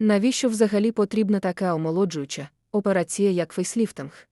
Навіщо взагалі потрібна така омолоджуюча операція, як фейсліфтинг?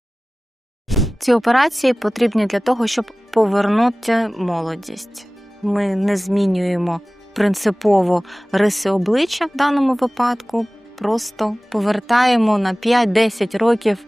Ці операції потрібні для того, щоб повернути молодість. Ми не змінюємо принципово риси обличчя в даному випадку, просто повертаємо на 5-10 років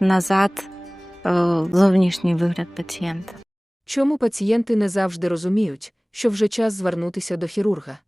назад е, зовнішній вигляд пацієнта. Чому пацієнти не завжди розуміють, що вже час звернутися до хірурга?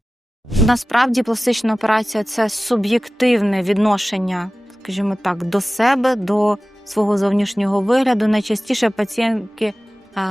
Насправді пластична операція це суб'єктивне відношення, скажімо так, до себе, до свого зовнішнього вигляду. Найчастіше пацієнтки е,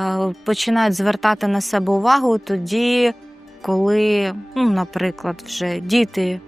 починають звертати на себе увагу тоді, коли, ну, наприклад, вже діти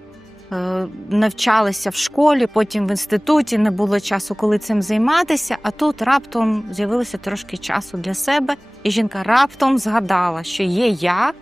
е, навчалися в школі, потім в інституті не було часу, коли цим займатися. А тут раптом з'явилося трошки часу для себе, і жінка раптом згадала, що є я,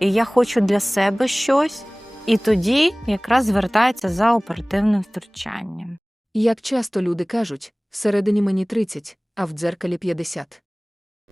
і я хочу для себе щось. І тоді якраз звертається за оперативним втручанням. Як часто люди кажуть, всередині мені 30, а в дзеркалі 50.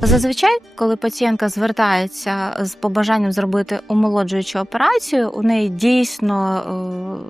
Зазвичай, коли пацієнтка звертається з побажанням зробити омолоджуючу операцію, у неї дійсно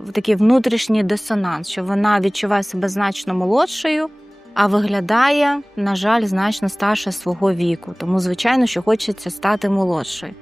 е, такий внутрішній дисонанс, що вона відчуває себе значно молодшою, а виглядає, на жаль, значно старше свого віку. Тому, звичайно, що хочеться стати молодшою.